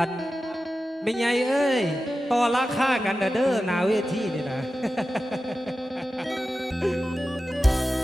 อันไม่ไงเอ้ยต่อราคากันนะเด้อหนาเวทีนี่นะ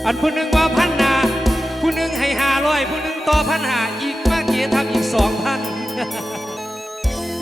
อันผู้หนึ่งว่าพันนาผู้หนึ่งให้ห้าร้อยผู้หนึ่งต่อพันหาอีกมากเกียทำอีกสองพัน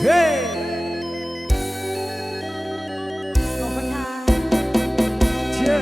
เฮ้ขอบคุณค่ะเชื่อ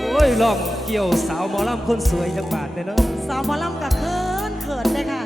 โอ้ยลองเกี่ยวสาวหมอลำคนสวยจังบาทเลยเนาะสาวหมอลำกับเขินเขินเลยค่ะ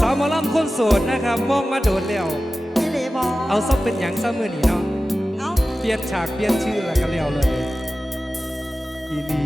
สาวหมอลำคนโสดนะครับมองมาโดดแล้วพี่เลบอเอาซับเป็นหยังซับมือนีเนาะเอาเปลี่ยนฉากเปลี่ยนชื่อแล้วก็แล้วเลยอีลี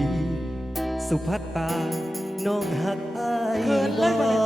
สุภัตตาน้องหักอายเขินเลยบ่บ่เนี่ย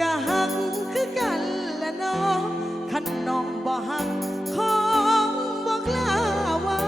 กะหักคือกันละเน้องขันน้องบ่หักของบ่กล้าเว้า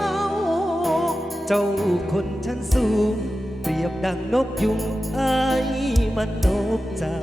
เจ้าคนชั้นสูง เปรียบดังนกยุงอายมันนกเจ้า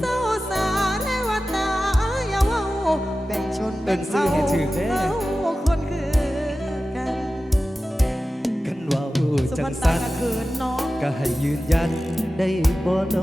เศร้า เอิ้นชื่อให้ถึกเด้เฮาคนคือกันกันเว่าสุจัภังตตาสันกะเขินน้องก็ให้ยืนยันได้บ่โน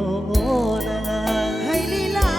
นาให้ลีลา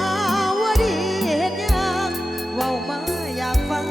วดีเฮ็ดหยังเว้ามาอยากฟัง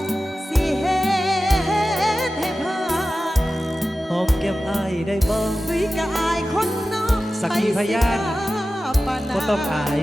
สิเฮ็ดให้พานหอมแก้มอายได้บ่สุยกะอายคนนอกสักขีพยานไปเสียปานบ่ต้องอาย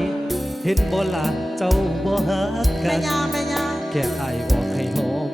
เห็นบ่ล่ะเจ้าบ่ฮักกัแม่นยาแม่ยา แค่อายบอกให้หอม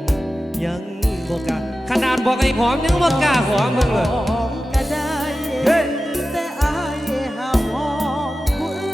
ยังบ่กล้าขนาดบอกให้หอมยังบ่กล้าหอมมึงเลยหอมก็ได้เฮ้ยแต่อายห้ามหอมผู้อื่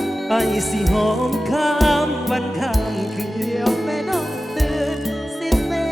นไอ้สิหอมข้ามวันข้ามคืนเดี๋ยวแม่น้องตื่นสิเป็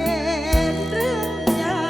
นเรื่องใหญ่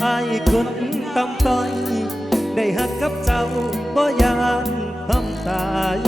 ไอ้คนตำต้อยได้หักกับเจ้าบ่ยานทำตาย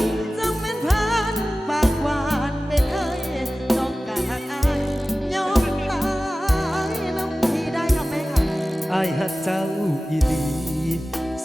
เจ้าอีหลี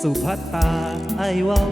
สุภัตตาไอ้เว้า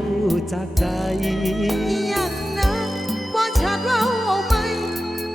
จากใจอีหยังนะบ่ชัดเว่าเอาไหม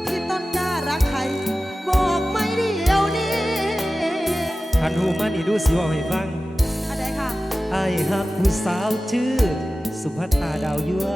ที่ต้นกล้ารักใคร บอกไม่เดียวนี้หันหูมานี่ดูสิเว่าให้ฟังอะไรค่ะไอ้หักผู้สาวชื่อ สุภัตตาดาวยั่ว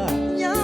ย้ำเข้ามา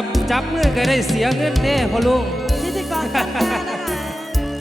จับจับมือก็ได้เสียเงินแน่พ่อลุงพิธีกรต้นกล้านะคะ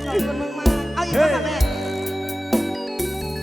ขอบคุณมากมากๆเอาอีกแล้วค่ะแม่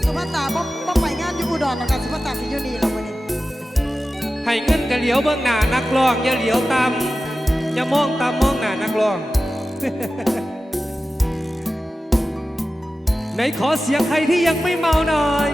สุภาตาบ่บ่ไปงานอยู่อุดรหรอกค่ะสุภาตาสิอยู่นี่หรอกวันนี้ให้เงินก็เหลียวเบื้องหน้านักร้องอย่าเหลียวตามอย่ามองตามมองหน้านักร้อง ไหนขอเสียงใครที่ยังไม่เมาหน่อย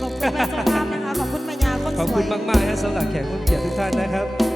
ขอบคุณแม่เจ้าภาพนะคะขอบคุณแม่ยาคนสวย ขอบคุณมากๆนะสำหรับแขกผู้มีเกียรติทุกท่านนะครับ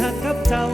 หักกับเจ้า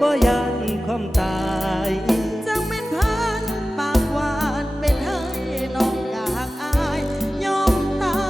บ่ยานความตายจังเป็นพันปากหวานเป็นเฮ้ยน้องกากอายยอมตา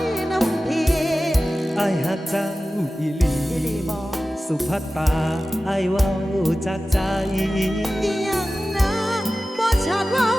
ยน้ำพีไอ้หักเจ้าอีหลีอีหลีบอกสุภัตตาไอ้เว้าจากใจอีหยังนะบ่ชัดเว่า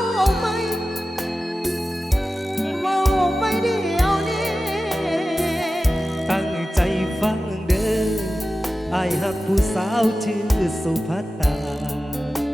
าวชื่อสุภัตตา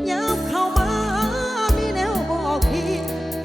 ยับเข้ามามีแนวบอกพี่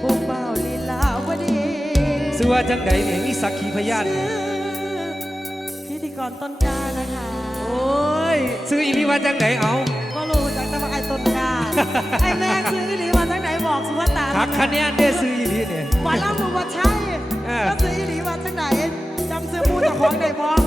ผู้เฝ้าลีลาวดีสือว่าจังใดเนี่ยมีสักขีพยาน พิธีกรต้นกล้านะคะโอ้ยซื้ออีหลีว่าจังใดเอาก็รู้จากตะวันไอต้นกล้าไอแม่ซื้ออีหลีมาทั้งไหนบอกสุภาตาหักคะแนนได้ซื้ออีหลีเนี่ย หมอเล่าหนูว่าใช่เออ ก็ซื้ออีหลีมาทั้งไหนจำซื้อมูเจ้าของได้บอก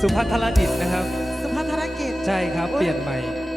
สุภัทรดิตนะครับ สุภาธารกิจ ใช่ครับ เปลี่ยนใหม่